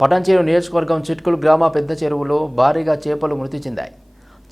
పటాన్చేరు నియోజకవర్గం చిట్కులు గ్రామ పెద్ద చెరువులో భారీగా చేపలు మృతి చెందాయి.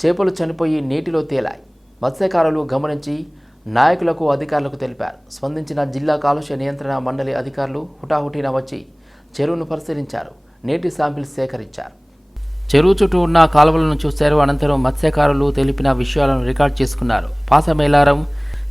చేపలు చనిపోయి నీటిలో తేలాయి. మత్స్యకారులు గమనించి నాయకులకు అధికారులకు తెలిపారు. స్పందించిన జిల్లా కాలుష్య నియంత్రణ మండలి అధికారులు హుటాహుటిన వచ్చి చెరువును పరిశీలించారు. నీటి శాంపిల్స్ సేకరించారు. చెరువు చుట్టూ ఉన్న కాలువలను చూశారు. అనంతరం మత్స్యకారులు తెలిపిన విషయాలను రికార్డ్ చేసుకున్నారు. పాసమేలారం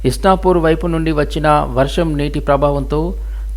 ఇస్నాపూర్ వైపు నుండి వచ్చిన వర్షం నీటి ప్రభావంతో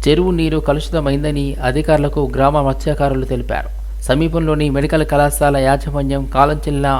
చెరువు నీరు కలుషితమైందని అధికారులకు గ్రామ మత్స్యకారులు తెలిపారు. సమీపంలోని మెడికల్ కళాశాల యాజమాన్యం కాలం చెల్లిన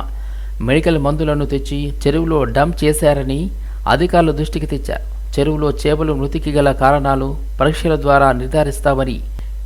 మెడికల్ మందులను తెచ్చి చెరువులో డంప్ చేశారని అధికారులు దృష్టికి తెచ్చారు. చెరువులో చేపలు మృతికి గల కారణాలు పరీక్షల ద్వారా నిర్ధారిస్తామని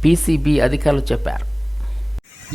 పీసీబీ అధికారులు చెప్పారు.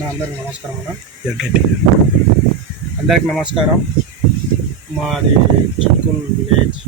అందరికి నమస్కారం అందరికి నమస్కారం. మాది విలేజ్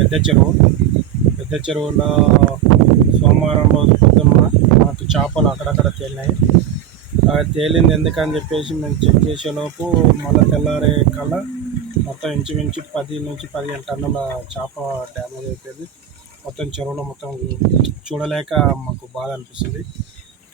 పెద్ద చెరువు. పెద్ద చెరువులో సోమవారం రోజు పొద్దున్న మాకు చేపలు అక్కడక్కడ తేలినాయి. ఆ తేలింది ఎందుకని చెప్పేసి మేము చెక్ చేసేలోపు మళ్ళీ తెల్లారే కల్లా మొత్తం ఇంచుమించు పది నుంచి పదిహేను టన్నుల చేప డ్యామేజ్ అయిపోయింది. మొత్తం చెరువులో మొత్తం చూడలేక మాకు బాధ అనిపిస్తుంది.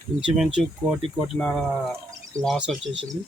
ఇంచుమించు కోటి కోటిన లాస్ వచ్చేసింది.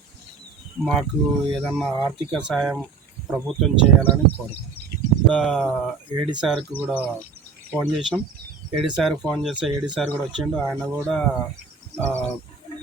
మాకు ఏదన్నా ఆర్థిక సాయం ప్రభుత్వం చేయాలని కోరుకుంటున్నాం. ఏడి సార్కి కూడా ఫోన్ చేసాం ఏడి సార్ ఫోన్ చేస్తే ఏడి సార్ కూడా వచ్చిండు. ఆయన కూడా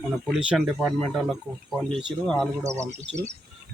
మన పొల్యూషన్ డిపార్ట్మెంట్ వాళ్ళకు ఫోన్ చేసిరు వాళ్ళు కూడా పంపించారు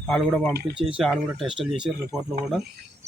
వాళ్ళు కూడా పంపించేసి వాళ్ళు కూడా టెస్టులు చేసి రిపోర్ట్లు కూడా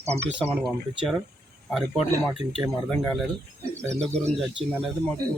పంపిస్తామని పంపించారు. ఆ రిపోర్ట్లు మాకు ఇంకేం అర్థం కాలేదు. ఎందుకు గురించి వచ్చింది అనేది మాకు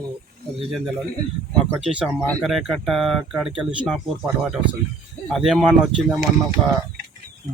రీజన్ తెలియదు మాకు వచ్చేసి ఆ మాకరే కట్ట కాడికి వెళ్ళి ఇష్నాపూర్ పడవాటి వస్తుంది. అదేమన్నా వచ్చిందేమన్న ఒక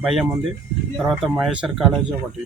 భయం ఉంది. తర్వాత మహేశ్వర్ కాలేజ్ ఒకటి.